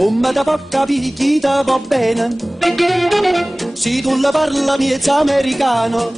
Come da chi ti va bene? Se tu la parla miezza americano,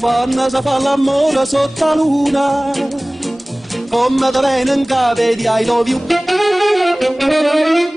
quando si fa l'amore sotto la luna, come da bene in capo di I love.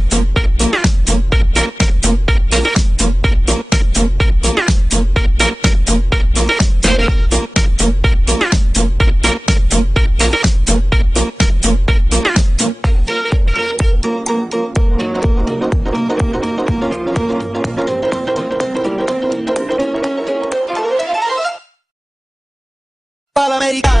América.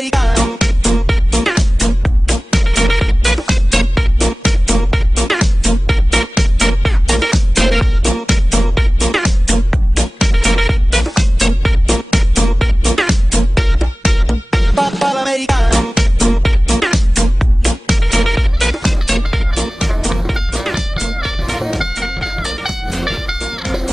Americana.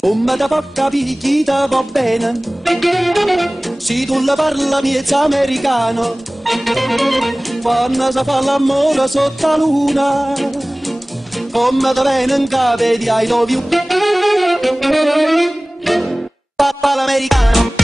Come da chi ti va bene? Se tu la parla miezza americano, quando si fa l'amore sotto la luna, come da bene in capo di I love you. Papà l'americano.